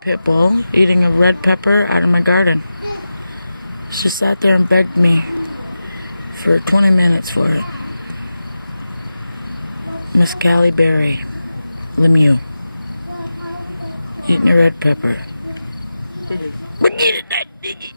pit bull eating a red pepper out of my garden. She sat there and begged me for 20 minutes for it. Miss Callie Berry, Lemieux, eating a red pepper. But get it, that diggy.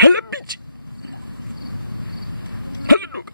Hello, bitch. Hello, dog.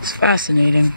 It's fascinating.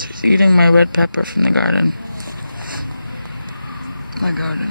She's eating my red pepper from the garden. My garden.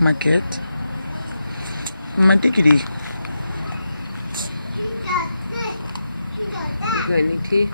My kid. My diggity. You got any tea?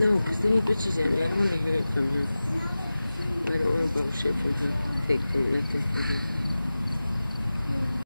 No, because then he bitches at me. I don't want to hear it from her. I don't want bullshit from her. Take from nothing from her.